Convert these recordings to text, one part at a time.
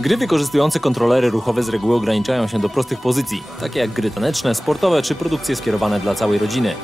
Gry wykorzystujące kontrolery ruchowe z reguły ograniczają się do prostych pozycji, takie jak gry taneczne, sportowe czy produkcje skierowane dla całej rodziny.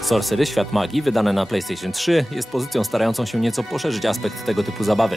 Sorcery Świat Magii, wydane na PlayStation 3, jest pozycją starającą się nieco poszerzyć aspekt tego typu zabawy.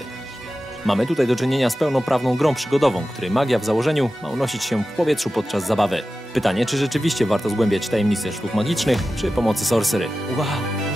Mamy tutaj do czynienia z pełnoprawną grą przygodową, której magia w założeniu ma unosić się w powietrzu podczas zabawy. Pytanie, czy rzeczywiście warto zgłębiać tajemnice sztuk magicznych przy pomocy sorcery. Wow!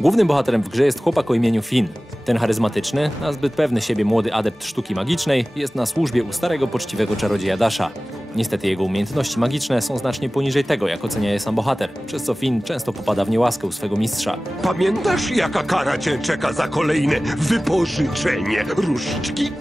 Głównym bohaterem w grze jest chłopak o imieniu Finn. Ten charyzmatyczny, a zbyt pewny siebie młody adept sztuki magicznej jest na służbie u starego poczciwego czarodzieja Dasha. Niestety jego umiejętności magiczne są znacznie poniżej tego, jak ocenia je sam bohater, przez co Finn często popada w niełaskę u swego mistrza. Pamiętasz, jaka kara cię czeka za kolejne wypożyczenie różdżki?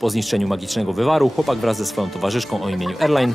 Po zniszczeniu magicznego wywaru, chłopak wraz ze swoją towarzyszką o imieniu Trafiony!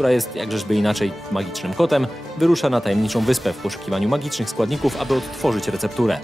Która jest, jakżeżby inaczej, magicznym kotem, wyrusza na tajemniczą wyspę w poszukiwaniu magicznych składników, aby odtworzyć recepturę.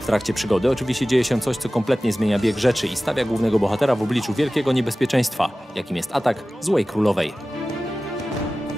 W trakcie przygody oczywiście dzieje się coś, co kompletnie zmienia bieg rzeczy i stawia głównego bohatera w obliczu wielkiego niebezpieczeństwa, jakim jest atak Złej Królowej.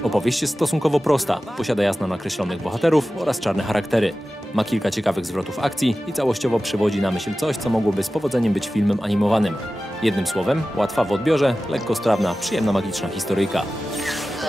Opowieść jest stosunkowo prosta, posiada jasno nakreślonych bohaterów oraz czarne charaktery. Ma kilka ciekawych zwrotów akcji i całościowo przywodzi na myśl coś, co mogłoby z powodzeniem być filmem animowanym. Jednym słowem, łatwa w odbiorze, lekko strawna, przyjemna magiczna historyjka.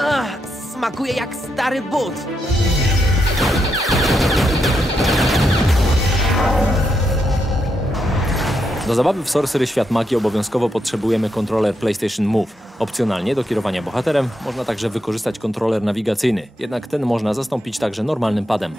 Ach, smakuje jak stary but. Do zabawy w Sorcery Świat Magii obowiązkowo potrzebujemy kontroler PlayStation Move. Opcjonalnie do kierowania bohaterem można także wykorzystać kontroler nawigacyjny, jednak ten można zastąpić także normalnym padem.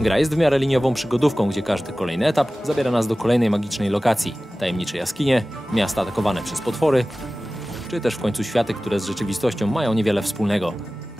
Gra jest w miarę liniową przygodówką, gdzie każdy kolejny etap zabiera nas do kolejnej magicznej lokacji. Tajemnicze jaskinie, miasta atakowane przez potwory, czy też w końcu światy, które z rzeczywistością mają niewiele wspólnego.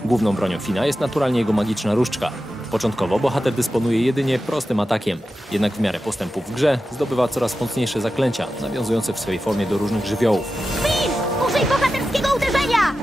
Główną bronią Fina jest naturalnie jego magiczna różdżka. Początkowo bohater dysponuje jedynie prostym atakiem, jednak w miarę postępu w grze zdobywa coraz mocniejsze zaklęcia, nawiązujące w swojej formie do różnych żywiołów. Finn! Użyj bohaterskiego uderzenia!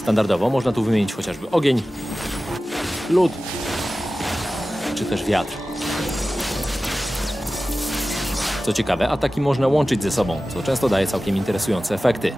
Standardowo można tu wymienić chociażby ogień, lód, czy też wiatr. Co ciekawe, ataki można łączyć ze sobą, co często daje całkiem interesujące efekty.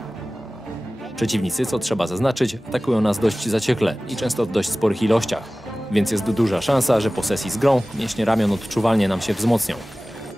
Przeciwnicy, co trzeba zaznaczyć, atakują nas dość zaciekle i często w dość sporych ilościach, więc jest duża szansa, że po sesji z grą mięśnie ramion odczuwalnie nam się wzmocnią.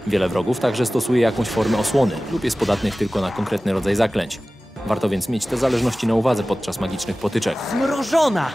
Wiele wrogów także stosuje jakąś formę osłony lub jest podatnych tylko na konkretny rodzaj zaklęć. Warto więc mieć te zależności na uwadze podczas magicznych potyczek. Zmrożona.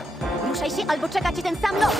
Ruszaj się albo czeka cię ten sam los!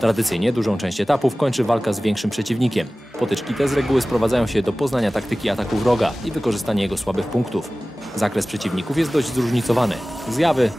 Tradycyjnie dużą część etapów kończy walka z większym przeciwnikiem. Potyczki te z reguły sprowadzają się do poznania taktyki ataku wroga i wykorzystania jego słabych punktów. Zakres przeciwników jest dość zróżnicowany. Zjawy,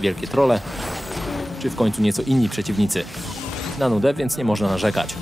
wielkie trole, czy w końcu nieco inni przeciwnicy. Na nudę więc nie można narzekać.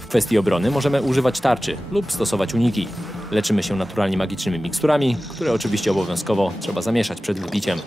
W kwestii obrony możemy używać tarczy lub stosować uniki. Leczymy się naturalnie magicznymi miksturami, które oczywiście obowiązkowo trzeba zamieszać przed wbiciem.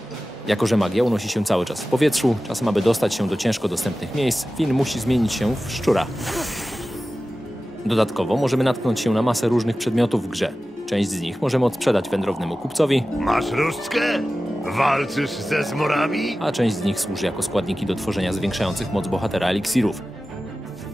Jako, że magia unosi się cały czas w powietrzu, czasem aby dostać się do ciężko dostępnych miejsc, Finn musi zmienić się w szczura. Dodatkowo możemy natknąć się na masę różnych przedmiotów w grze. Część z nich możemy odsprzedać wędrownemu kupcowi, Masz różdżkę? Walczysz ze zmorami? a część z nich służy jako składniki do tworzenia zwiększających moc bohatera eliksirów.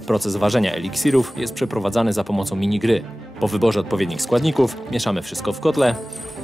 Proces ważenia eliksirów jest przeprowadzany za pomocą minigry. Po wyborze odpowiednich składników mieszamy wszystko w kotle,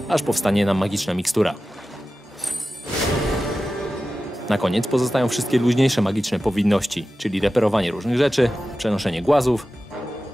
aż powstanie nam magiczna mikstura. Na koniec pozostają wszystkie luźniejsze magiczne powinności, czyli reperowanie różnych rzeczy, przenoszenie głazów,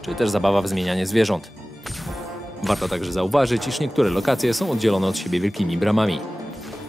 czy też zabawa w zmienianie zwierząt. Warto także zauważyć, iż niektóre lokacje są oddzielone od siebie wielkimi bramami.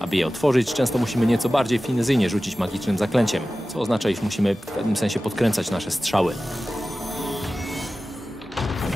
Aby je otworzyć, często musimy nieco bardziej finezyjnie rzucić magicznym zaklęciem, co oznacza, iż musimy w pewnym sensie podkręcać nasze strzały.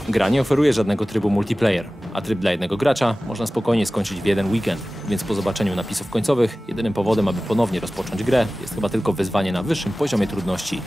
Gra nie oferuje żadnego trybu multiplayer, a tryb dla jednego gracza można spokojnie skończyć w jeden weekend, więc po zobaczeniu napisów końcowych, jedynym powodem, aby ponownie rozpocząć grę, jest chyba tylko wyzwanie na wyższym poziomie trudności.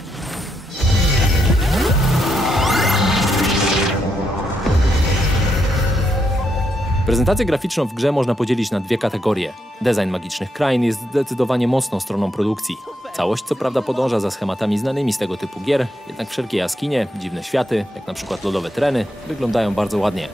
Prezentację graficzną w grze można podzielić na dwie kategorie. Design magicznych krain jest zdecydowanie mocną stroną produkcji. Całość co prawda podąża za schematami znanymi z tego typu gier, jednak wszelkie jaskinie, dziwne światy, jak na przykład lodowe tereny, wyglądają bardzo ładnie.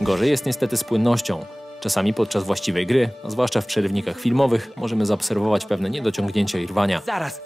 Gorzej jest niestety z płynnością. Czasami podczas właściwej gry, a zwłaszcza w przerywnikach filmowych, możemy zaobserwować pewne niedociągnięcia i rwania. Zaraz,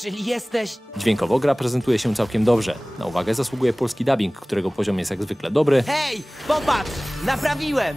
czyli jesteś... Dźwiękowo gra prezentuje się całkiem dobrze. Na uwagę zasługuje polski dubbing, którego poziom jest jak zwykle dobry, Hej, popatrz! Naprawiłem!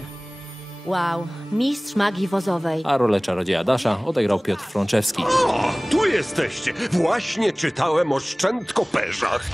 Wow, mistrz magii wozowej. a rolę czarodzieja Dasza odegrał Piotr Frączewski. O, tu jesteście! Właśnie czytałem o szczętkoperzach.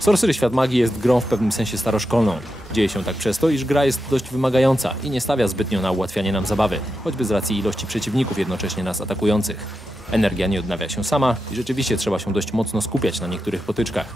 Sorcery Świat Magii jest grą w pewnym sensie staroszkolną. Dzieje się tak przez to, iż gra jest dość wymagająca i nie stawia zbytnio na ułatwianie nam zabawy, choćby z racji ilości przeciwników jednocześnie nas atakujących. Energia nie odnawia się sama i rzeczywiście trzeba się dość mocno skupiać na niektórych potyczkach.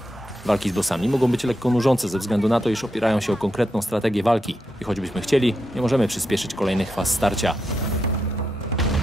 Walki z bossami mogą być lekko nużące ze względu na to, iż opierają się o konkretną strategię walki i choćbyśmy chcieli, nie możemy przyspieszyć kolejnych faz starcia.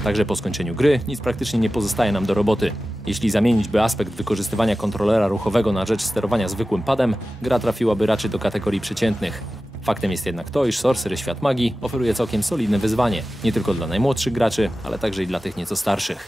Także po skończeniu gry nic praktycznie nie pozostaje nam do roboty. Jeśli zamienić by aspekt wykorzystywania kontrolera ruchowego na rzecz sterowania zwykłym padem, gra trafiłaby raczej do kategorii przeciętnych. Faktem jest jednak to, iż Sorcery Świat Magii oferuje całkiem solidne wyzwanie, nie tylko dla najmłodszych graczy, ale także i dla tych nieco starszych.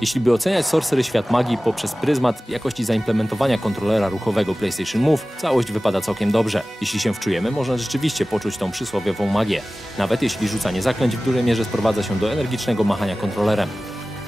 Jeśli by oceniać Sorcery Świat Magii poprzez pryzmat jakości zaimplementowania kontrolera ruchowego PlayStation Move, całość wypada całkiem dobrze. Jeśli się wczujemy, można rzeczywiście poczuć tą przysłowiową magię. Nawet jeśli rzucanie zaklęć w dużej mierze sprowadza się do energicznego machania kontrolerem.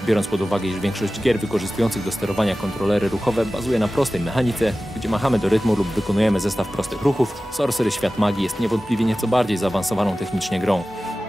Biorąc pod uwagę, iż większość gier wykorzystujących do sterowania kontrolery ruchowe bazuje na prostej mechanice, gdzie machamy do rytmu lub wykonujemy zestaw prostych ruchów, Sorcery Świat Magii jest niewątpliwie nieco bardziej zaawansowaną technicznie grą.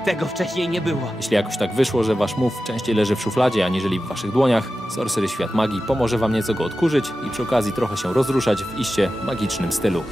Tego wcześniej nie było. Jeśli jakoś tak wyszło, że wasz move częściej leży w szufladzie, aniżeli w waszych dłoniach, Sorcery Świat Magii pomoże wam nieco go odkurzyć i przy okazji trochę się rozruszać w iście magicznym stylu.